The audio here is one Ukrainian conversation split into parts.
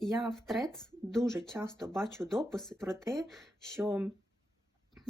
Я в Трец дуже часто бачу дописи про те, що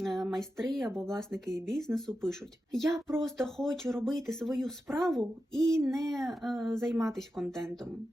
е, майстри або власники бізнесу пишуть: Я просто хочу робити свою справу і не е, займатися контентом.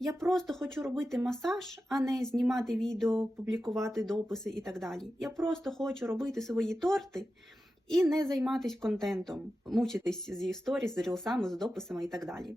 Я просто хочу робити масаж, а не знімати відео, публікувати дописи і так далі. Я просто хочу робити свої торти і не займатися контентом, мучитись зі сторіс, з рілсами, з дописами і так далі.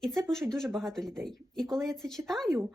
І це пишуть дуже багато людей. І коли я це читаю,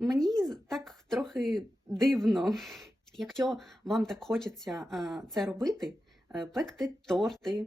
мені так трохи дивно. Якщо вам так хочеться е, це робити, е, пекти торти,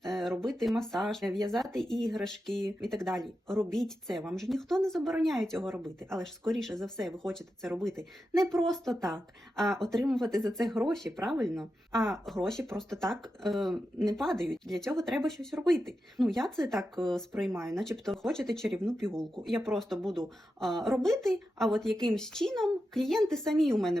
робити масаж, е, в'язати іграшки і так далі. Робіть це. Вам же ніхто не забороняє цього робити, але ж скоріше за все ви хочете це робити не просто так, а отримувати за це гроші, правильно? А гроші просто так е, не падають. Для цього треба щось робити. Ну я це так е, сприймаю, начебто хочете чарівну пігулку. Я просто буду е, робити, а от якимсь чином клієнти самі у мене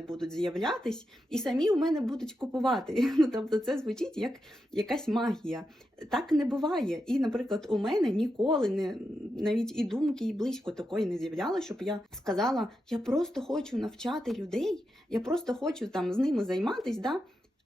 будуть з'являтись і самі у мене будуть купувати. Ну тобто, це звучить як якась магія. Так не буває. І, наприклад, у мене ніколи не навіть і думки, і близько такої не з'являлося, щоб я сказала: я просто хочу навчати людей, я просто хочу там з ними займатись, да.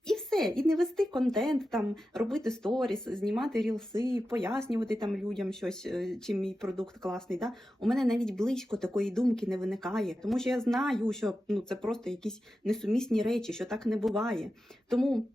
І все, і не вести контент, там робити сторіс, знімати рілси, пояснювати там людям щось, е, чим мій продукт класний. Да? У мене навіть близько такої думки не виникає, тому що я знаю, що ну це просто якісь несумісні речі, що так не буває. Тому.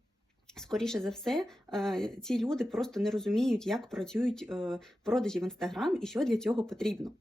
Скоріше за все, е, ці люди просто не розуміють, як працюють е, продажі в інстаграм і що для цього потрібно.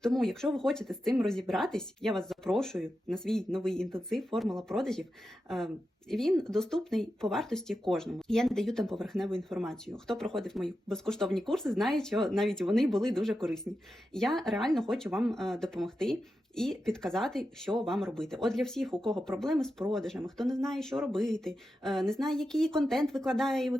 Тому, якщо ви хочете з цим розібратись, я вас запрошую на свій новий інтенсив формула продажів. Е, Він доступний по вартості кожному. Я не даю там поверхневу інформацію. Хто проходив мої безкоштовні курси, знає, що навіть вони були дуже корисні. Я реально хочу вам допомогти і підказати, що вам робити. От для всіх, у кого проблеми з продажами, хто не знає, що робити, е, не знає, який контент викладає і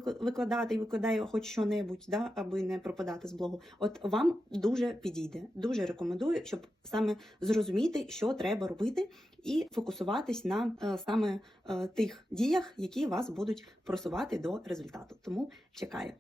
викладати, і викладає хоч що-небудь, да, аби не пропадати з блогу. От вам дуже підійде. Дуже рекомендую, щоб саме зрозуміти, що треба робити, і фокусуватись на е, саме е, тих діях, які вас будуть просувати до результату. Тому чекаю.